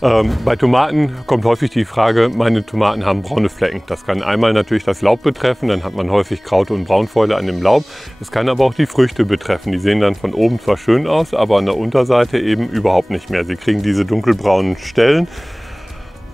Ähm, bei Tomaten kommt häufig die Frage, meine Tomaten haben braune Flecken. Das kann einmal natürlich das Laub betreffen, dann hat man häufig Kraut und Braunfäule an dem Laub. Es kann aber auch die Früchte betreffen. Die sehen dann von oben zwar schön aus, aber an der Unterseite eben überhaupt nicht mehr. Sie kriegen diese dunkelbraunen Stellen.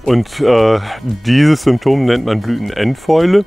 Und äh, dieses Symptom nennt man Blütenendfäule.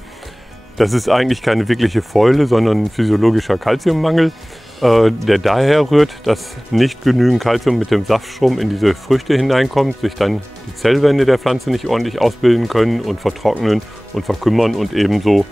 Das ist eigentlich keine wirkliche Fäule, sondern ein physiologischer Kalziummangel. Äh, der daher rührt, dass nicht genügend Kalzium mit dem Saftstrom in diese Früchte hineinkommt, sich dann die Zellwände der Pflanze nicht ordentlich ausbilden können und vertrocknen und verkümmern und ebenso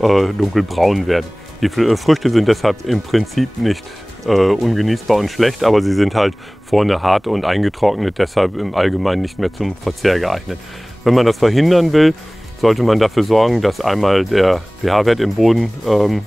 äh, dunkelbraun werden. Die äh, Früchte sind deshalb im Prinzip nicht äh, ungenießbar und schlecht, aber sie sind halt vorne hart und eingetrocknet, deshalb im Allgemeinen nicht mehr zum Verzehr geeignet. Wenn man das verhindern will, sollte man dafür sorgen, dass einmal der pH-Wert im Boden ähm,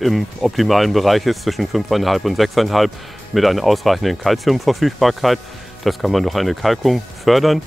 im optimalen Bereich ist, zwischen 5,5 und 6,5 mit einer ausreichenden Kalziumverfügbarkeit. Das kann man durch eine Kalkung fördern.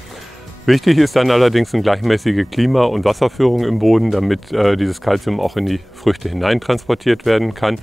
Wichtig ist dann allerdings eine gleichmäßige Klima- und Wasserführung im Boden, damit äh, dieses Kalzium auch in die Früchte hineintransportiert werden kann.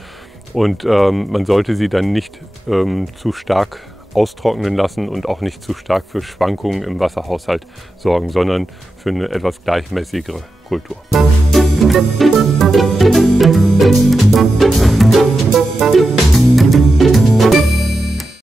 Und ähm, man sollte sie dann nicht ähm, zu stark austrocknen lassen und auch nicht zu stark für Schwankungen im Wasserhaushalt sorgen, sondern für eine etwas gleichmäßigere Kultur. Musik